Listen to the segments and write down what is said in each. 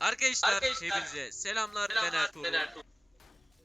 Arkadaşlar, Arkadaşlar, hepinize selamlar, ben Selamlar, Ertuğrul. ben Ertuğrul.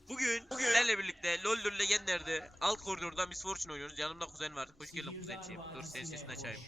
Bugün, Bugün- sizlerle birlikte LoL Legendary'de alt koridorda Miss Fortune oynuyoruz. Yanımda kuzen var. Hoş geldin kuzenciğim. Dur senin sesini açayım.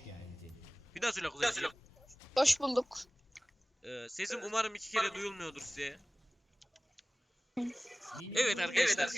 Bir daha söyle kuzenciğim. Hoş bulduk. Ee, sesim umarım iki kere duyulmuyordur size. Evet arkadaşlar.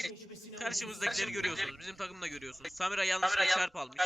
Karşımızdakileri görüyorsunuz. Bizim takımı da görüyorsunuz. Samira yanlışlıkla çarp almış.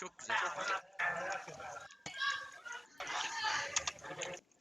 Çok güzel.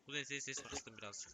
Kuzen senin sesini kıstım birazcık.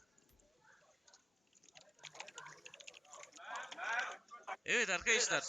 Evet arkadaşlar.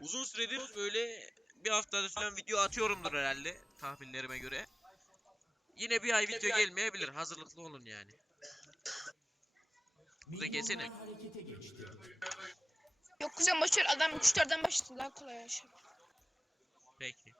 Uzun süredir böyle bir haftada falan video atıyorumdur herhalde tahminlerime göre. Yine bir ay video gelmeyebilir. Hazırlıklı olun yani. Kuzey gelsene. Yok kuzen boşver adam uçlardan başladı daha kolay yaşar. Peki.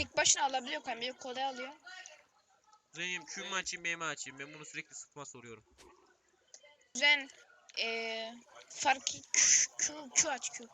Tek başına alabiliyor kan bir kolay alıyor. Kuzenim Q mu açayım B mi açayım? Ben bunu sürekli sıkma soruyorum. Kuzen eee farkı Q, Q, Q aç Q.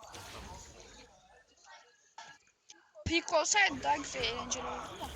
Peak olsaydı daha güzel eğlenceli olurdu da.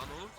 Lan oğlum.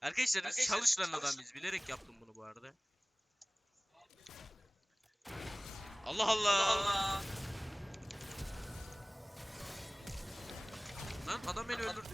Arkadaşlar biz çalış- adam biz. Bilerek yaptım bunu bu arada. Allah Allah. Allah. Lan adam beni öldürdü.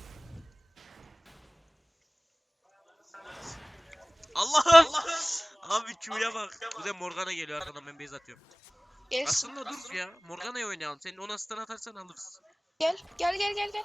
Allah. Abi Q'ya bak. Bu da Morgana geliyor arkadan ben base atıyorum. Gelsin. Aslında dur ya. Morgana'ya oynayalım. Senin ona stun atarsan alırız. Gel gel gel gel gel.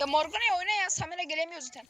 Ya Morgana'ya oyna ya Samira gelemiyor zaten.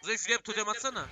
Kuzey şuraya bir totem atsana.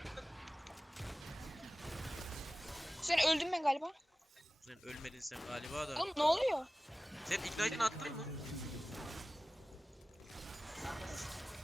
Kuzen öldüm ben galiba. Sen ölmedin sen galiba da. Oğlum ne oluyor? Sen ignite'ini attın mı?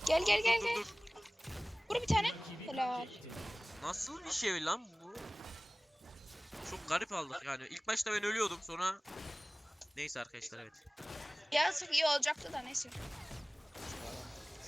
Gel gel gel gel. Vur bir tane. Helal. Nasıl bir şey lan bu? Çok garip aldık yani. İlk başta ben ölüyordum sonra Neyse arkadaşlar evet. Yazık iyi olacaktı da neyse.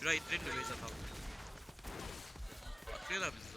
Şurayı ittirelim de base atalım. Atlayabiliriz aslında.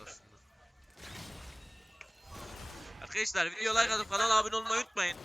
Arkadaşlar video like atıp kanala abone olmayı unutmayın.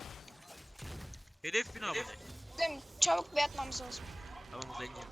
Hedef 1000 abone. Kuzen çabuk bir atmamız lazım. Tamam zengin.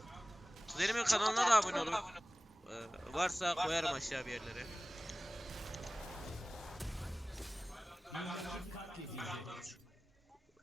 Kuzenimin kanalına da abone olun. Ee, varsa koyarım aşağı bir yerlere.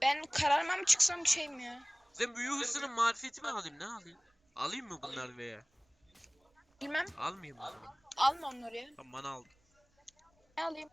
Ben kararma mı çıksam bir şey mi ya? Sen büyü hırsının marifeti mi alayım ne alayım? Alayım mı bunlar veya? Bilmem. Almayayım o zaman. Alma onları ya. Tamam bana al. Ne alayım?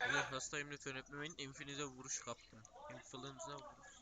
Evet hastayım lütfen öpmeyin. Infinize vuruş kaptım. Influenza vuruş.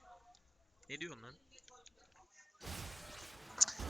Ne diyorsun lan?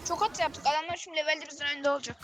Çok hata yaptık. Adamlar şimdi levelde bizden önde olacak.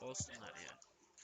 Olsunlar ya.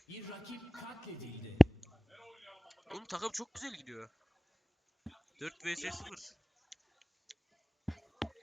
Bir rakip katledildi. Oğlum takım çok güzel gidiyor. 4 vs 0.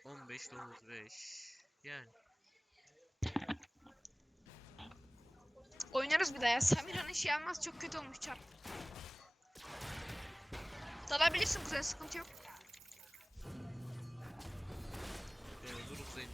15 9 5. Yani. Oynarız bir daha ya. Samira'nın şey almaz çok kötü olmuş çarp. Dalabilirsin kuzen sıkıntı yok. Ee, dur zenci.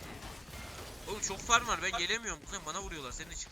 Oğlum çok farm var ben gelemiyorum. Kuzen bana vuruyorlar sen de çık.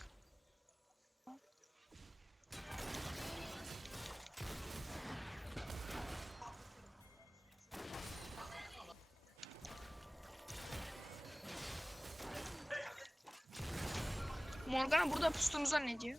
Morgana burada pustuğunu zannediyor.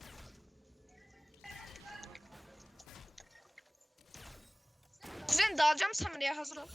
Kuzen dağılacağım Samira'ya hazır ol.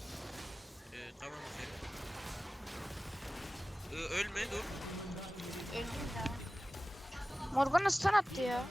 Ee, tamam. Ee, ölme dur. Öldüm ya. Morgana stun attı ya.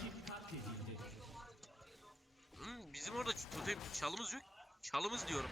Hmm, bizim orada totem çalımız yok. Çalımız diyorum.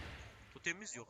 Totemimiz yok.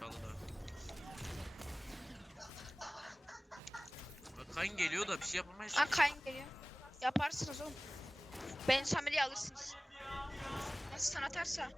Çalıda. Kayn geliyor da bir şey yapamayız. Ha Kayn geliyor. Yaparsınız oğlum. Ben Samira'yı alırsınız. Nasıl stun atarsa.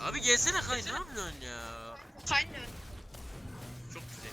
Abi gelsene Kayn ne yapıyorsun ya? Kayn öldü. Çok güzel.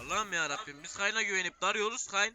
Allah'ım ya Rabbim biz Kayn'a güvenip darıyoruz Kayn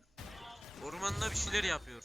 ormanda bir şeyler yapıyor.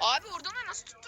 Abi oradan da nasıl tutturuyorsun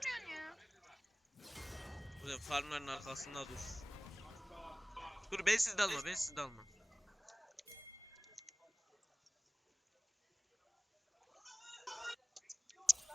farmların arkasında dur. Dur ben sizde alma ben sizde alma.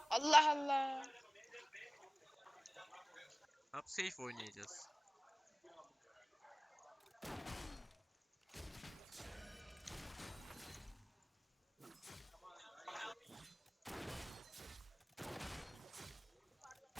Allah Allah. Up safe oynayacağız.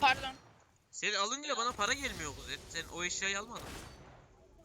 Pardon. Sen alınca bana para gelmiyor kuzen. Sen o eşyayı almadın mı?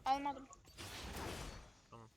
Almadım. Tamam.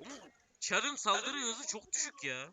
Oğlum Char'ın saldırı hızı çok düşük ya.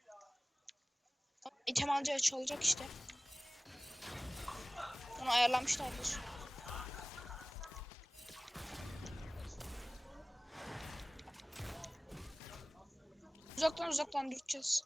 İtem alınca aç olacak işte. Onu ayarlamışlardır. Uzaktan uzaktan dürteceğiz.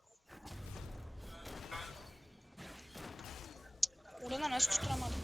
Oradan nasıl tutturamadım?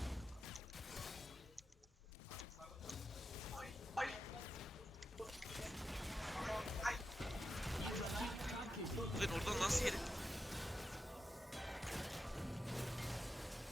Kuzen oradan nasıl yedin?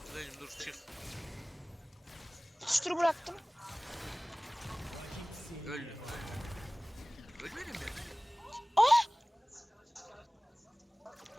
Kuzenim dur çık. Tutuştur bıraktım. Öldü. Ölmedi mi? Ah!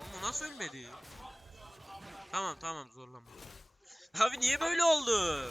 Oğlum o nasıl ölmedi? Tamam tamam zorlama. Abi niye böyle oldu?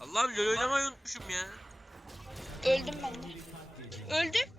Allah'ım LoL oynamayı unutmuşum ya. Öldüm ben de. Öldüm.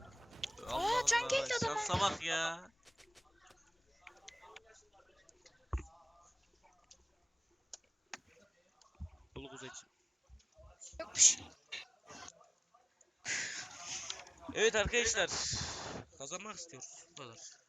Allah can Allah, geldi adama. Şansa bak ya. Dolu kuzacığım. Yokmuş. Evet arkadaşlar. Kazanmak istiyoruz. Bu kadar.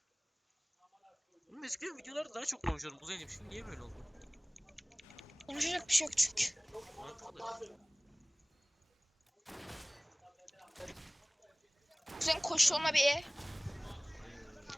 Oğlum eskiden videolarda daha çok konuşuyorum kuzenim. Şimdi niye böyle oldu? Konuşacak bir şey yok çünkü. Kuzen koşu olma bir E.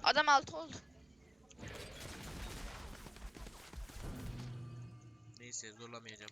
Adam altı oldu. Neyse zorlamayacağım.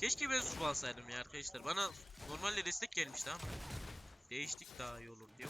Keşke ben su alsaydım ya arkadaşlar. Bana normalde destek gelmişti ama değiştik daha iyi olur diye.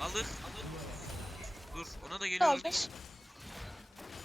Alır. Dur ona da geliyorum. Aldır.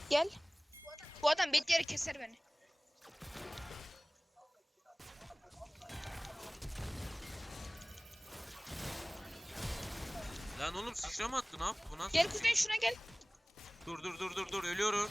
Gel. Bu adam bekleyerek keser beni. Lan oğlum sıçrama attı ne yaptı bu nasıl? Gel şey? kuzen şuna gel. Dur dur dur dur dur ölüyorum.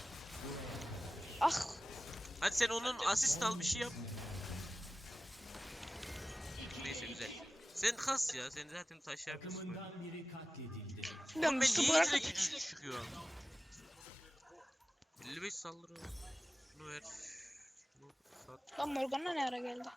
Ah. Hadi sen onun asist al bir şey yap. Sen kas ya sen zaten taşıyabilirsin. katledildi. Ben niye bırak. içine gücü çıkıyor? 55 saldırı. Şunu ver. Şunu sat. Lan Morgana ne ara geldi?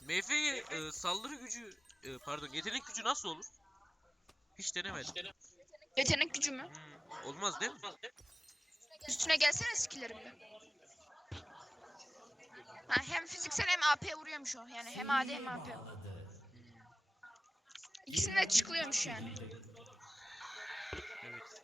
MF'ye e, saldırı gücü e, pardon yetenek gücü nasıl olur? Hiç denemedim. Yetenek gücü mü? Hmm, olmaz değil mi? Üstüne gelsene skillerimle. Ha, hem fiziksel hem AP vuruyormuş o. Yani hem AD hem AP. İkisinde de çıkılıyormuş yani. Evet.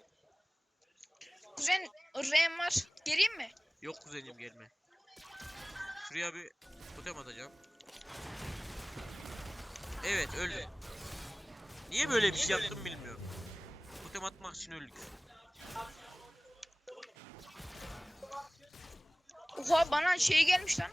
Kuzen RAM var. Geleyim mi? Yok kuzenim gelme. Şuraya bir totem atacağım. Evet öldü. Niye böyle bir şey yaptım bilmiyorum. Totem atmak için öldük. Oha bana şey gelmiş lan.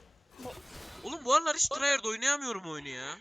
Oğlum bu aralar hiç tryhard oynayamıyorum oyunu ya.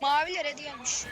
Maviler hediye gelmiş.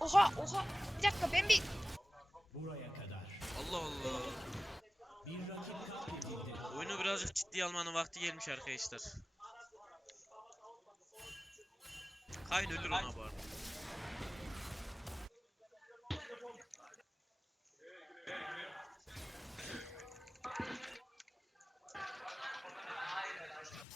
Oha oha. Bir dakika ben bir Buraya kadar. Allah Allah. Oyunu birazcık ciddiye almanın vakti gelmiş arkadaşlar. Kayn ölür ona bu arada.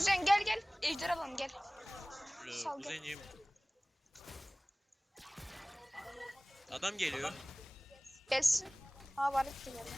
Kuzen gel gel. Ejder alalım gel. Ee, Sal gel. Adam geliyor. Gelsin. Ha Warwick de geldi.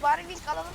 Warwick alalım.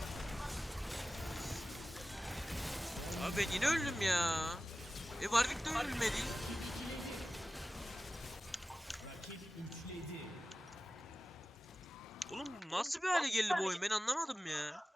Abi ben yine öldüm ya. E Warwick de ölmedi. Oğlum nasıl bir hale geldi bu oyun ben anlamadım ya.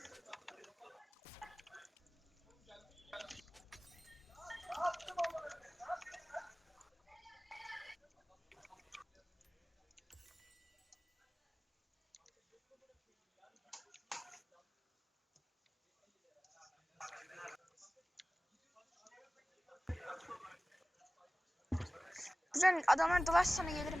Kuzen adamlar dalarsa sana gelirim.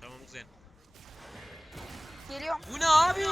Tamam güzel. Geliyorum. Bu ne abi?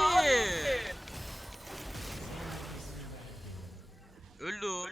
Öldü o.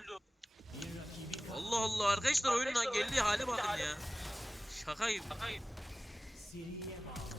Allah Allah arkadaşlar oyunun geldiği hale bakın ya. Şaka gibi. Seriye bağlı.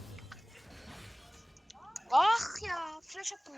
Ah ya flash attım.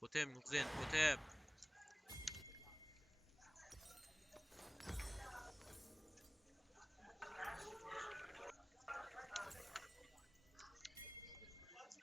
Totem kuzen totem.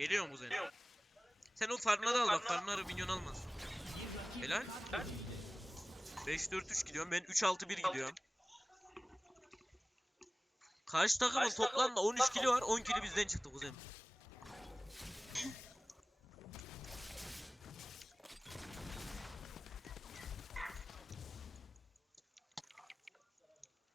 Geliyor mu kuzen? Sen o farmları al bak farmları minyon almaz. Helal. 5-4-3 gidiyorum ben 3-6-1 gidiyorum. Karşı takımın toplamda 13 kili var 10 kili bizden çıktı kuzen.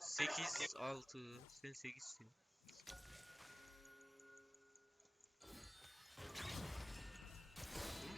Sekiz, altı, sen sekizsin.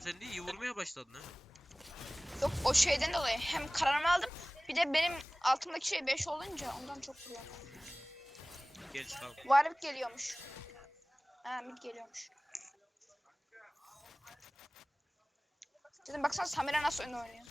Sen de iyi vurmaya başladın ha. Yok o şeyden dolayı hem kararımı aldım bir de benim altımdaki şey 5 olunca ondan çok vuruyorum. Gel çıkalım. Warwick geliyormuş. Ha mid geliyormuş. Dedim baksana Samira nasıl oyun oynuyor.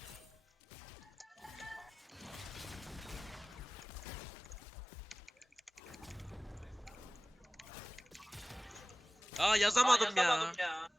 Aa yazamadım, ya. Buraya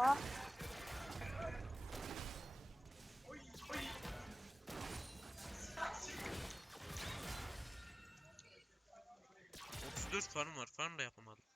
Otuz dört farm var. Farm da yapamadım.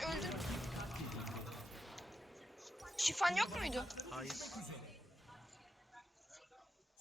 Kaç öldün? Şifan yok muydu? Hayır.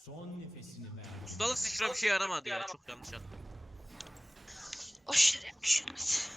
son nefesini ver. Ustalık sıçra bir şey yaramadı ya. Çok yanlış attım. O şey yapmışsınız.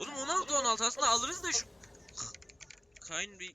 Oğlum 16 16 aslında alırız da şu Kayn bir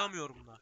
Yazamıyorum da.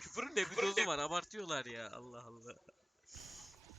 Küfürün de bir dozu var abartıyorlar ya Allah Allah.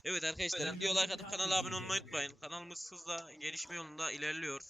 Evet arkadaşlar video like atıp kanala abone olmayı unutmayın. Kanalımız hızla gelişme yolunda ilerliyor.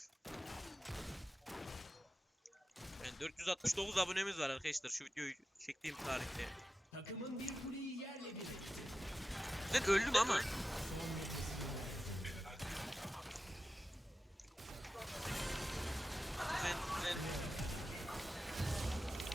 Yani 469 abonemiz var arkadaşlar şu videoyu çektiğim tarihte. Takımın bir kuleyi yerle bir. Ben öldüm ama.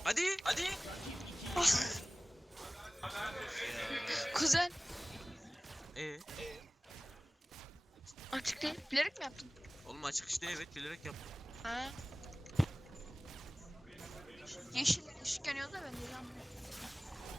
Hadi, hadi. Kuzen, Ee, açık değil. Bilerek mi yaptın? oğlum açık işte evet bilerek yaptım. Ha. Yeşil ışık yanıyordu da ben de lan.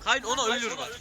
Kayn ona ölür bak.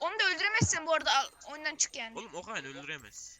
Onu da öldüremezsin bu arada. Al, oyundan çık yani. Oğlum o Kayn öldüremez.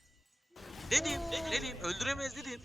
Dedim, dedim, öldüremez dedim.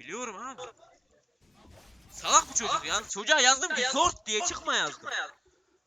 Biliyorum abi. Salak bu çocuk ya. Çocuğa yazdım ki sort diye çıkma yazdım.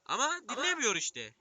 Ama dinlemiyor işte.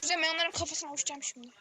Kuzen ben onların kafasına uçacağım şimdi.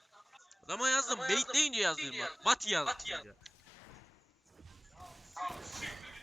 Adama yazdım. Bekleyince yazdım. bak. Mati yazdım. ya.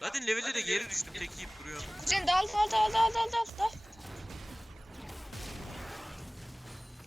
Zaten levelde de geri düştüm. Tek yiyip duruyor. Kuzen dal dal dal dal dal dal dal.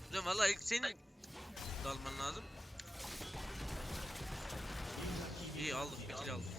Hocam valla ilk senin dalman lazım. İyi aldım. Bir kill aldım.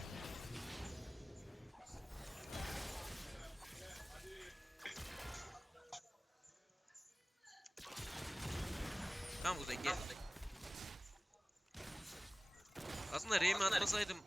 Tamam Kuzen gel. Aslında Reymi atmasaydım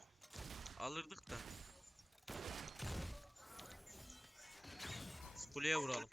alırdık da. Kuleye vuralım.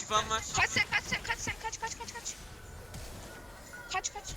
Şifam var. kaç sen kaç sen kaç sen kaç kaç kaç kaç. Kaç kaç.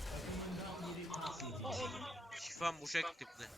Şifam boşa gitti.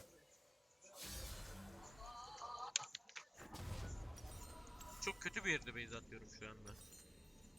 Çok kötü bir yerde base atıyorum şu anda.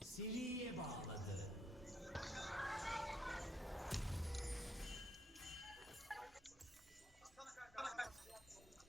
Seriye bağladı.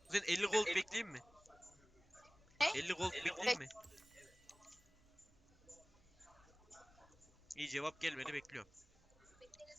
Kuzen 50 gold bekleyeyim mi? Ne? 50 gold bekleyeyim mi? İyi cevap gelmedi bekliyorum.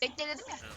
Bekle dedim ya. Ha.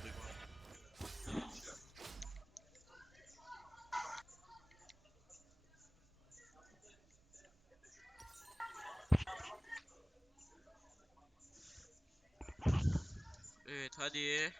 Evet hadi.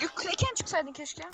Yukarıken çıksaydın keşke.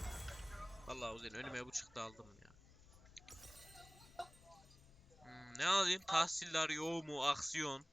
Vallahi Uzen önüme bu çıktı aldım ya. Hmm, ne alayım? Tahsiller yoğu mu? Aksiyon.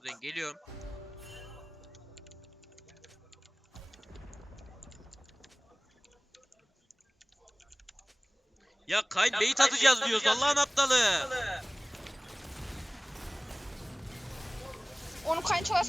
Uzen geliyorum. Ya kayıt bait atacağız diyoruz Allah'ın aptalı. Onu kayınçolar.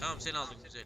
Tamam sen aldın güzel.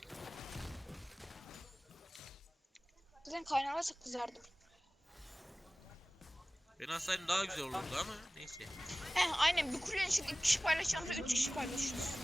Kuzen kaynarsa kızardım. Ben alsaydım daha güzel olurdu ama neyse. Heh aynen bir kulenin için iki kişi paylaşacağımıza üç kişi paylaşırız.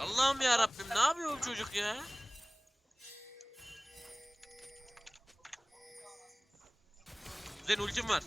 Allah'ım ya Rabbim ne yapıyor bu çocuk ya? Güzel ultim var.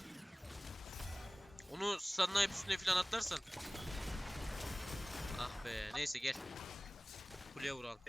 Onu sana üstüne falan atlarsan. Ah be neyse gel. Kuleye vuralım.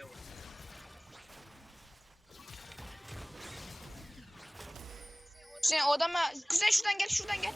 Kuzen o adama... Kuzen şuradan gel şuradan gel.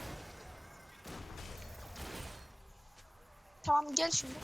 Tamam gel şimdi.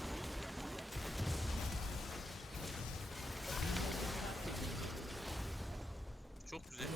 Çok güzel.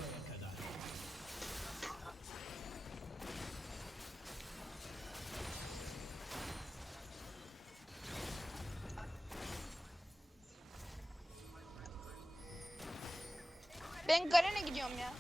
Ben Garen'e gidiyorum ya.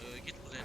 Ee, git kuzen.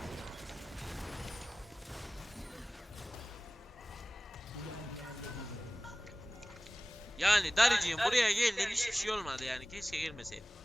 Yani Dariciğim buraya geldin hiçbir şey olmadı yani keşke gelmeseydin.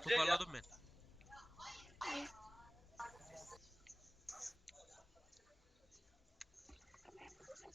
Ya toparladım ben.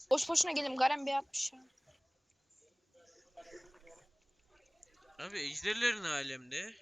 Boş boşuna geldim Garen bir atmış ya. Abi ejderlerin alemde.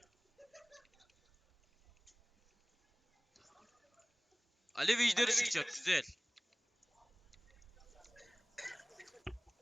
Alev ejderi çıkacak güzel.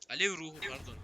Alev ruhu pardon.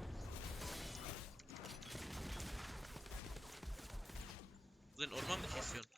Lan orman mı kesiyorsun?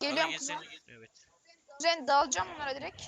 Bana Geliyorum gelsene. kuzen. Evet. Kuzen dalacağım bunlara direkt.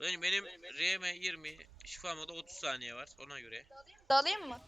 Benim benim RM 20, şifama da 30 saniye var ona göre. Dalayım mı?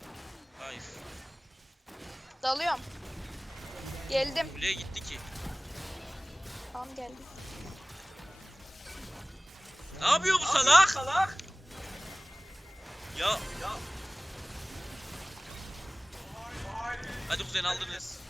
Hayır. Dalıyorum. Geldim. Kuleye gitti ki. Tamam geldim. Ne yapıyor bu salak? Ya. Hadi kuzen aldınız.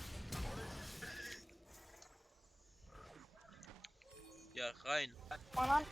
Ya Kayn. Manam...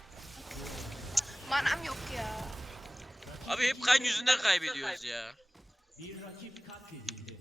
Manam yok ya. Abi hep Kayn yüzünden kaybediyoruz ya. Bir rakip katledildi.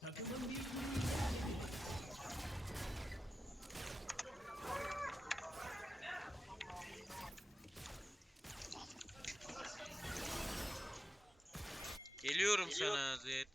Takımın bir Geliyorum sana Zed.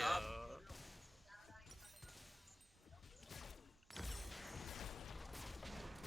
Bu ne abi ya?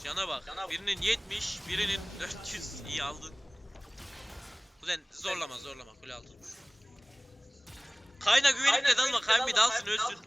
Cana bak. Birinin 70, birinin 400 iyi aldın. Kuzen zorlama zorlama kule altı. Kayna güvenip de dalma. Kayn bir dalsın ölsün.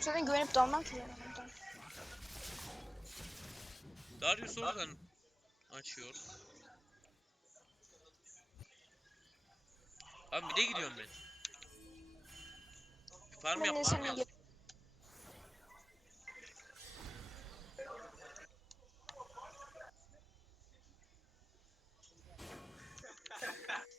Zaten güvenip dalmam ki. Darius oradan açıyor. Abi bir de gidiyorum ben. Farm yapmam lazım. gel-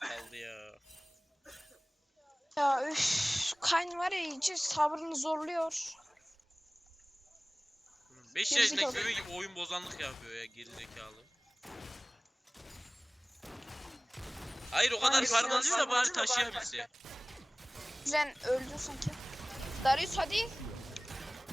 Kaldı ya. Ya üf. Kayn var ya iyice sabrını zorluyor. 5 Gerizekalı. yaşındaki bebek gibi oyun bozanlık yapıyor ya gerizekalı. Hayır o kadar alıyor da bari taşıyabilse. Güzel öldü sanki. Darius hadi.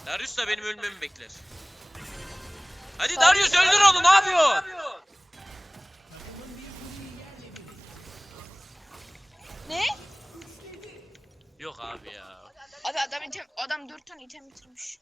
Darius da benim ölmemi bekler. Hadi Darius, Darius öldür onu ne yapıyor? Ne? Yok abi ya. Adam, adam, item, adam 4 tane item bitirmiş.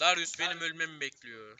Darius benim ölmemi bekliyor.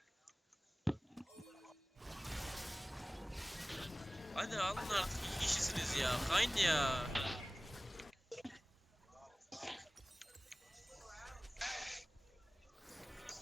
Hadi alın artık iki kişisiniz ya. Kayn ya.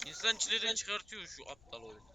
İnsan çileden çıkartıyor şu aptal oyun.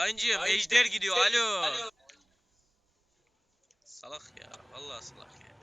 Kayıncığım ejder gidiyor alo. Salak ya vallahi salak ya.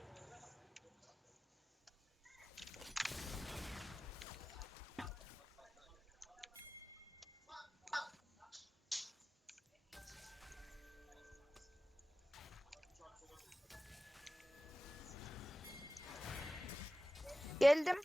Geldim.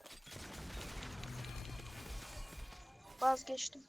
Vazgeçtim.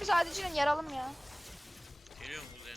Gene biz yaralım ya. Geliyor mu kuzen?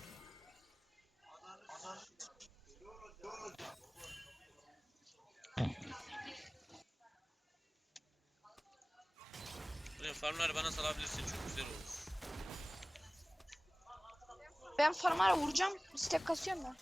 Kuzen farmları bana salabilirsin çok güzel olur. Ben farmara vuracağım. Stack kasıyorum ben.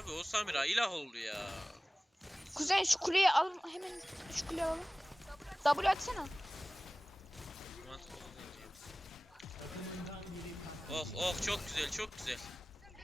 Abi o Samira ilah oldu ya. Kuzen şu kuleyi al hemen şu kuleyi alalım. W atsana. Oh oh çok güzel çok güzel.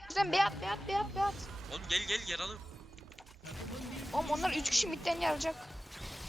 Kuzen beyat beyat beyat beyat. Oğlum gel gel yaralım. Oğlum onlar 3 kişi midden yarayacak.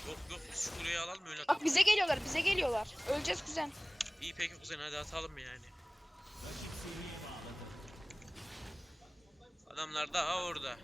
Yok yok şu kuleyi alalım öyle Bak bize geliyorlar bize geliyorlar. Öleceğiz kuzen. İyi peki kuzen hadi atalım yani. Adamlar daha orada.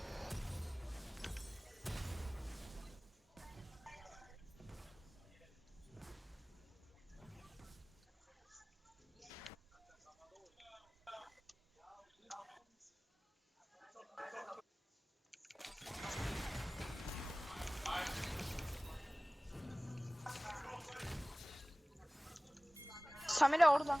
Kamera orada.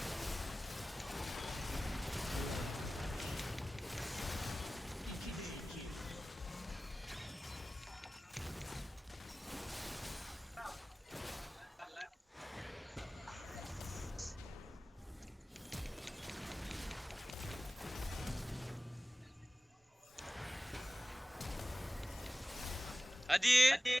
Hadi. Hadi.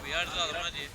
Abi yardım alalım hadi.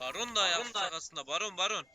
Baron da yapacak aslında. Baron baron.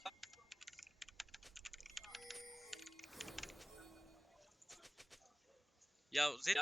Ya Zed.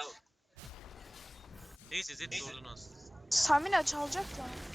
Neyse Zed sorun az. Samira çalacak da.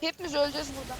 Hepimiz öleceğiz burada.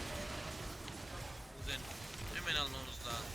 Kuzen. Hemen almamız lazım.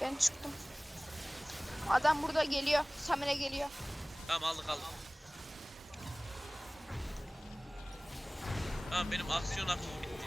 Ben çıktım. Adam burada geliyor. Samira geliyor. Tamam aldık aldık. Tamam benim aksiyon akım bitti.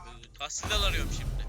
Ee, Tahsildar arıyorum şimdi.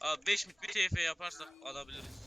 Abi 5 mit bir TF yaparsak alabiliriz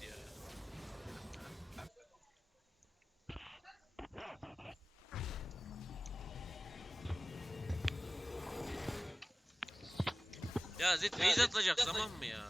ya. Zed base atılacak zaman mı ya?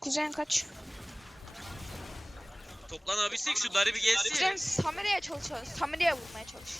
Kuzen kaç. Toplanabilsek şu dari bir Kuzen gelsin. Samira'ya çalışıyor. Samira'ya vurmaya çalış.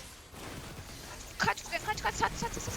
Kaç kuzen kaç kaç sat sat sat.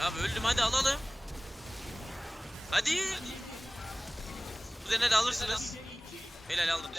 Abi öldüm hadi alalım. Hadi. Kuzen hadi alırsınız. Helal aldınız.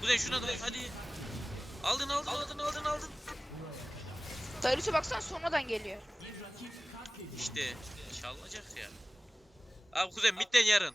Kuzen şuna da hadi. Aldın aldın aldın aldın aldın. Darius'a baksana sonradan geliyor. İşte çalacak ya. Abi kuzen midden yarın.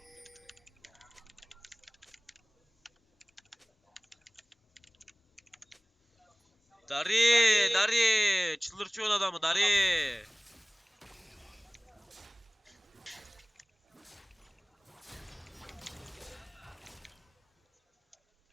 Dari, Dari, çıldırtıyorsun adamı Dari.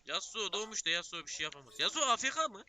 Yasuo doğmuş da Yasuo bir şey yapamaz. Yasuo AFK mı?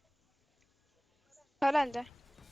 Herhalde.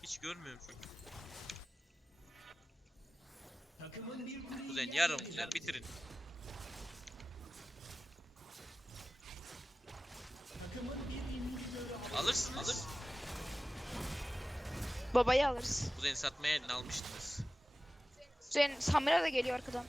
Hiç görmüyorum kuleyi Kuzen yarın kuzen bitirin. Alırsınız. Babayı alırız. Kuzen satmaya elini almıştınız. Kuzen Samira da geliyor arkadan.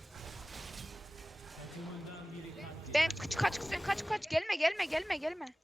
Ben kaç kaç kuzen kaç kaç gelme gelme gelme gelme.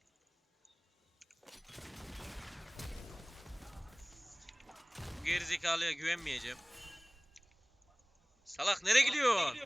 Gerizekalıya güvenmeyeceğim. Salak nereye gidiyor?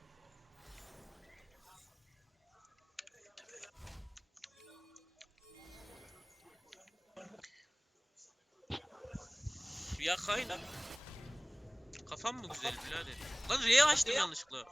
Ya kayna. Kafam mı güzel birader? Lan R'ye açtım yanlışlıkla.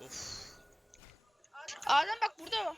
Of. Adam bak burada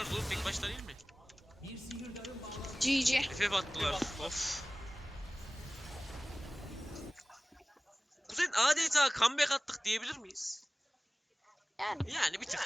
Oynarız oğlum tek başta değil mi? GG. FF attılar. Of. Kuzen adeta comeback attık diyebilir miyiz? Yani. Yani bir tık.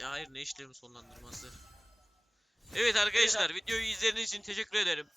Ya hayır ne işlemi sonlandırması. Evet arkadaşlar videoyu izlediğiniz için teşekkür ederim.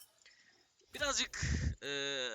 Birazcık eee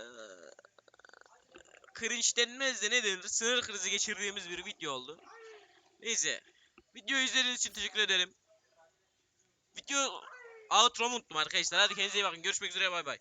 cringe denmez de ne denir? Sınır krizi geçirdiğimiz bir video oldu. Neyse. Videoyu izlediğiniz için teşekkür ederim. Video outro unuttum arkadaşlar. Hadi kendinize iyi bakın. Görüşmek üzere bay bay.